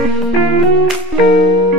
Música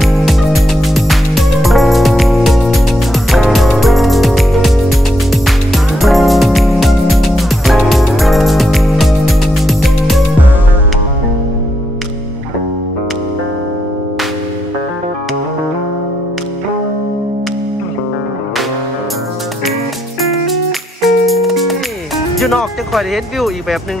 อยู่นอกจะคอยได้เห็นวิวอีกแบบหนึ่ง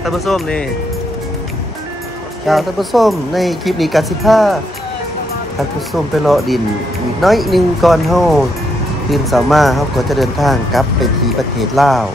ท่านผู้ชมนี่ชาวท่านผู้ชมในคลิปนี้การสิผ้าท่านผู้ชมไปเลาะดินอีกน้อยหนึ่งก่อนเฮาตื่นสามาเฮาก็จะเดินทางกลับไปที่ประเทศลาว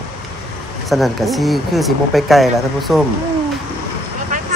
สนั่นกะซีคือสิบ่ไปไกลแล้วท่านผู้ชม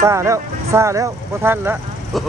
ซาแล้วซาแล้วบ่ทันแล้วโอ้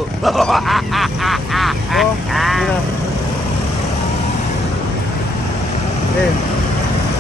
นี่นะเอ้ย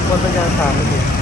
คนเป็นการถามไม่ถูกเขา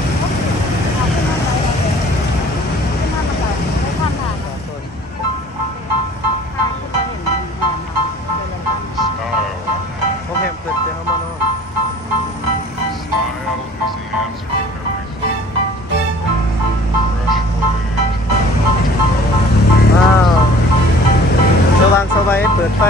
ดไฟ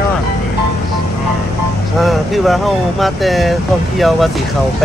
ยอดเออคือว่าเฮามาแต่ท่องเที่ยวว่าสิเขาไป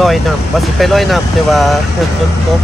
ลอยน้ำว่าสิไปลอยน้ำแต่ว่าเกิดฝนตก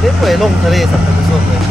เด็กไปลงทะเลสัมพันธ์สุดเลย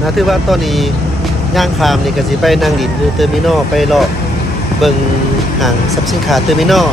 นะถือว่าตอนนี้ย่างคามนี่ก็สิไปนั่งดินอยู่เตอร์มินอลไปเลาะเบิ่งห่างสับสินค้าเตอร์มินอล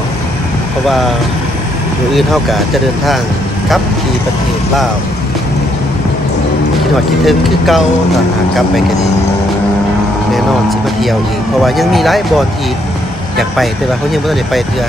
เพราะว่าอยู่อื่นเท่ากับจะเดินทางกลับที่ประเทศลาว หอดคิดถึงคือเก่าถ้าหากกลับไปกันอีกแน่นอนสิมาเที่ยวอีกเพราะว่ายังมีหลายบอลที่อยากไปแต่ว่าเขายังไม่ได้ไปเถื่อ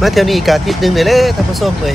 มาเที่ยวนี้อีกอาทิตย์หนึ่งเลยเลยท่านผู้ชมเลย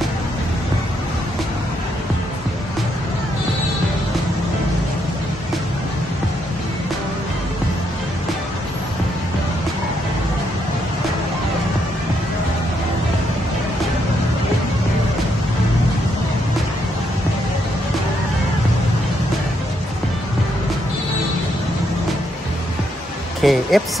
KFC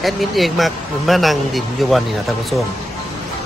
แอดมินเองมักมานั่งดินอยู่วันนี้นะท่านผู้ชม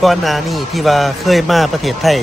ก่อนหน้านี้ที่ว่าเคยมาประเทศไทย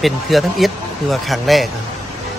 เป็นเทือทั้งอิดคือว่าครั้งแรกนะ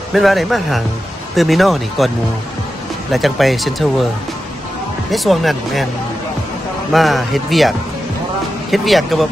เป็นว่าไหนมาห่างเตอร์มินอลนี่ก่อนมูแล้วจังไปเซ็นทรัลเวิร์ในช่วงนั้นแมนมาเฮ็ดเวียกเฮ็ดเวียกก็แบบ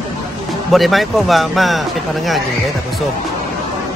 บ่ได้หมายความว่ามาเป็นพนักงานอยู่ได้ท่านผู้ชม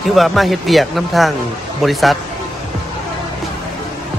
คือว่ามาเฮ็ดเวียกนํทางบริษัท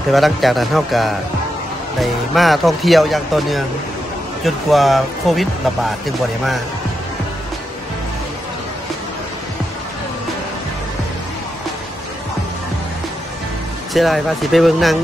แต่ว่าหลังจากนั้นเท่ากับ ได้มาท่องเที่ยวอย่างต่อเนื่องจนกว่าโควิดระบาดจึงบ่ได้มาเสียดายว่าสิไปเบิ่งหนัง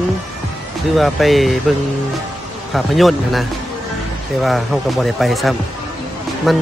หรือว่าไปเบิ่งภาพยนตร์นะแต่ว่าเฮาก็บ่ได้ไปซ้ำมัน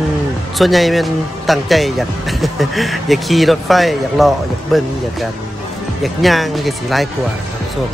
ส่วนใหญ่แมันตั้งใจอยากอยากขี่รถไฟ อยากเลาะอยากเบิ่งอยากกันอยากย่างอยากสิหลายกว่าท่านผู้ชม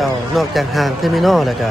จ้านอกจากห่างเทอร์มินอลแล้วก็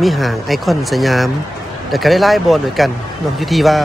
มีห่างไอคอนสยามแล้วก็ได้ไล่บอลด้วยกันนอกอยู่ที่ว่า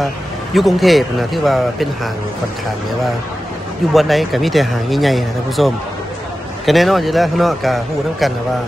อยู่กรุงเทพนะที่ว่าเป็นห้างค่อนข้างเนี่ยว่า อยู่บนใดก็มีแต่ห้างใหญ่ๆนะท่านผู้ชมก็แน่นอนอยู่แล้วข้างนอกก็ฮู้นํกันนะว่า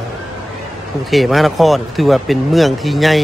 กรุงเทพมหานครถือว่าเป็นเมืองที่ใหญ่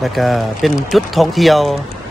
แล้วก็เป็นจุดท่องเที่ยว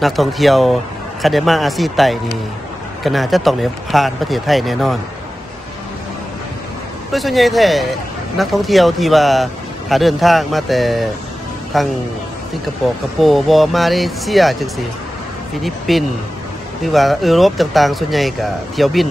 นักท่องเที่ยวคาเดมาอาซีไตนี่ก็น่าจะต้องได้ผ่านประเทศไทยแน่นอน โดยส่วนใหญ่แท้ นักท่องเที่ยวที่ว่าถ้าเดินทางมาแต่ทางสิงคโปร์กระโปร์บอมาเลเซียจังสิฟิลิปปินส์หรือว่ายุโรปต่างๆ ส่วนใหญ่ก็เที่ยวบิน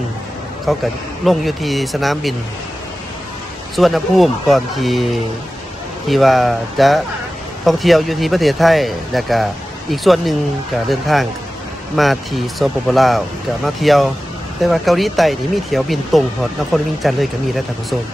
เขาก็ลงอยู่ที่สนามบินส่วนภูมิก่อนที่ที่ว่าจะท่องเที่ยวอยู่ที่ประเทศไทยแล้วก็อีกส่วนหนึ่งก็เดินทางมาที่โซโปโปลาวก็มาเที่ยว แต่ว่าเกาหลีใต้นี่มีเที่ยวบินตรงฮอดนครวิงจันเลยก็มีแล้วท่านผู้ชม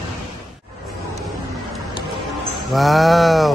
ว้าว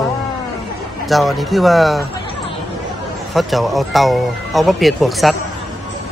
เจ้าอันนี้ที่ว่า เขาเจ้าเอาเตา เอามาเปลี่ยนพวกสัตว์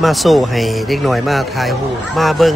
มาโซ่ให้เด็กหน่อยมาถ่ายรูมาเบิง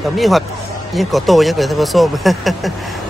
แต่มีฮอดยังก่อโตยังเกิดท่านผู้ม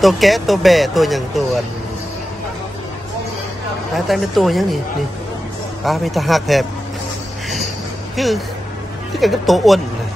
ตัวแก๊สตัวแบะตัวอย่างตัวตายตายเป็นตัวยังนี่นี่ปลาไปตะหักแถบคือคือกันกับตัวอ้วนนะ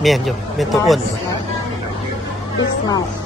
แม่นอยู่แม่นตัวอ้วน It's not.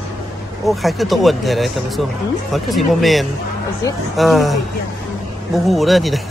โอ้ขายคือตัวอ้วนแท้เลยท่านผู้ชมมันคือสีโมเมน Is it? อ่าบูฮูเด้อนี่นะ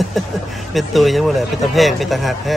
เป็นตัวยังบ่แหละเป็นตะแพงเป็นตะหักแท้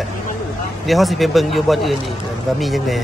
เดี๋ยวเฮาสิไปเบิ่งอยู่บ่อนอื่นอีกว่ามีหยังแหน่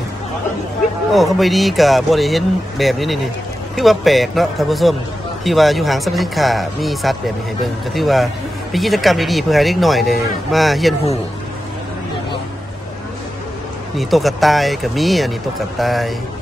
โอ้เขาบ่ดีก็บ่ได้เห็นแบบนี้นี่นี่ถือว่าแปลกเนาะท่านผู้ชมที่ว่าอยู่ห้างสรรพสินค้ามีสัตว์แบบนี้ให้เบิ่งก็ถือว่าเป็นกิจกรรมดีๆเพื่อให้เด็กน้อยได้มาเรียนรู้นี่ตัวกระต่ายก็มีอันนี้ตัวกระต่ายโ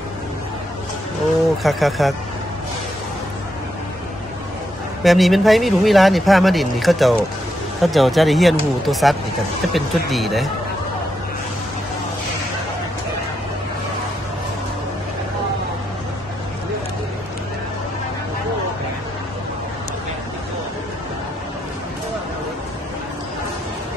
อ้คักคักคักแบบนี้เป็นไพ่มีหรูมีร้านนี่ผ้ามาดินนี่เขาเจ้าเขาเจ้าจะได้เฮียนหูตัวซัดนี่กันจะเป็นจุดดีเลย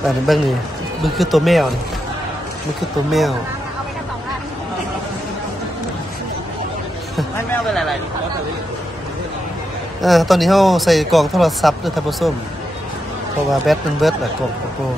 แต่เบื้องนี่มันคือตัวแมวนี่มันคือตัวแมว ไม่ไม่เอาไปหลายๆรถเลยอ่าตอนนี้เขาใส่กล่องโทรศัพท์ด้วยท่านผู้มเพราะว่าแบตมันเบิดแหละกล่องโกโก้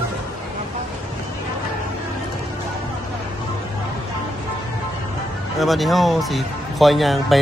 แล้ววันนี้เขาสิคอยยางไป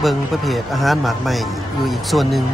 เบิ่งประเภทอาหารหมากใหม่อยู่อีกส่วนหนึ่ง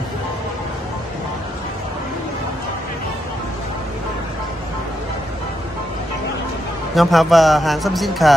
ยอมรับว่าหางสรรพสินค้า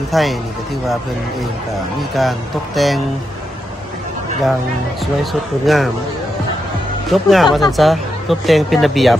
อยู่ไทยนี่ก็ถือว่าเพิ่นเองก็มีการตกแต่งอย่างสวยสดงดงามจบงามว่าสันซะตกแต่งเป็นระเบียบ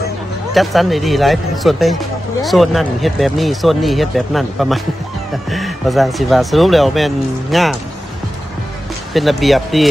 จัดสรรได้ดีหลายส่วนไปโซนนั่นเฮ็ดแบบนี้โซนนี้เฮ็ดแบบนั่นประมาณภาษาสิว่าสรุปแล้วแม่นงามเป็นระเบียบดี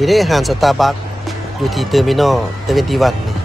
นี่ได้อาหารสตาร์บัคอยู่ที่เทอร์มินอลเตเวนตีวันนี่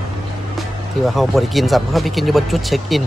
ที่ว่าเฮาบ่ได้กินซ้ำเฮาไปกินอยู่บนจุดเช็คอิน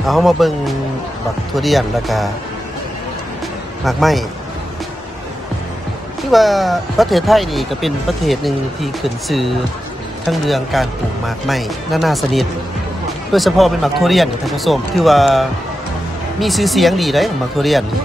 เอาเฮามาเบิ่งบักทัวเดียนแล้วก็หมากไม้ที่ว่าประเทศไทยนี่ก็เป็นประเทศหนึ่งที่ขึ้นชื่อทั้งเรื่องการปลูกหมากไม้นานาชนิดโดยเฉพาะเป็นหมากทัวเดียนนี่ท่านผู้ชมที่ว่ามีชื่อเสียงดีได้หมากทัวเดียนนี่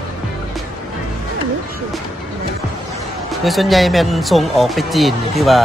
โดยส่วนใหญ่แม่นส่งออกไปจีนนี่ที่ว่า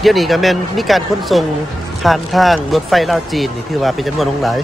เดี๋ยวนี้ก็แม่นมีการขนส่งผ่านทางรถไฟลาวจีนนี่ที่ว่าเป็นจำนวนหลาย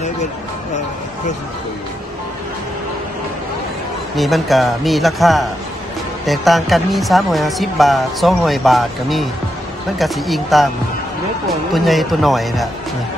นี่เป็นเอ่อเครื่องนี่มันก็มีราคาแตกต่างกันมี350บาท200บาทก็มีมันก็สิอิงตามตัวใหญ่ตัวน้อยนะนะ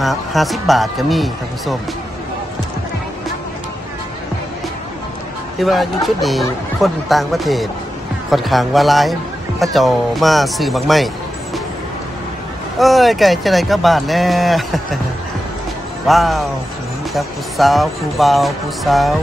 ห้าห้าสิบบาทก็มีท่านผู้ชม ที่ว่าอยู่จุดนี้คนต่างประเทศค่อนข้างว่าร้ายพระเจ้ามาซื้อบักไม้เอ้ยไก่จะไรก็บานแน่ว้าวกับผู้สาวผู้เบาผู้สาว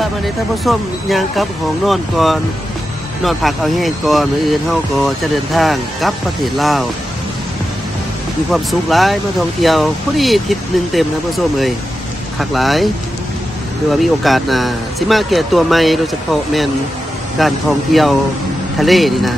ละวันนี้ท่านผู้ชมยางกลับของนอนก่อน นอนพักเอาแห้งก่อนมืออื่นเฮาก็จะเดินทางกลับประเทศลาวมีความสุขหลายมาท่องเที่ยวพอดีทิศหนึ่งเต็มนะท่านผู้ชมเอ้ยคักหลายคือว่ามีโอกาสนะสิมาแก่ตัวใหม่โดยเฉพาะแมนการท่องเที่ยวทะเลนี่นะ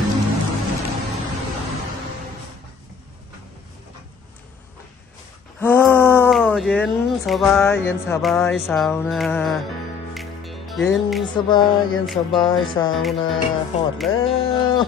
โอ้เย็นสบายเย็นสบายสาวนา เย็นสบายเย็นสบายสาวนาหอดแล้ว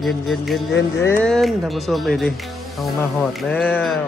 เย็นเย็นเย็นเย็นเย็นท่านผู้มเอ้ยดิเอามาหอดแล้ว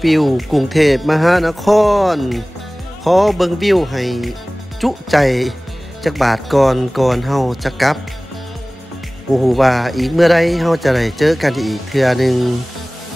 ฟิวกรุงเทพมหานคร ขอเบิงวิวให้จุใจจักบาทก่อนก่อนเฮาจะกลับโอ้โหว่าอีกเมื่อไรเฮาจะได้เจอกันอีกเทื่อหนึ่ง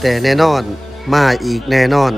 แต่แน่นอนมาอีกแน่นอน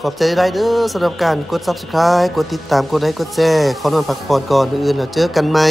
ขอบใจได้เด้อสำหรับการกด Subscribe กดติดตามกดไลค์กดแชร์ขอนอนพักผ่อนก่อนอื่นๆแล้วเจอกันใหม่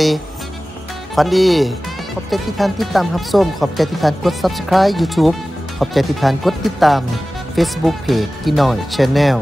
ฝันดี ขอบใจที่ท่านติดตามฮับส้มขอบใจที่ท่านกด Subscribe YouTube ขอบใจที่ท่านกดติดตาม Facebook Page ที่หน่อย Channel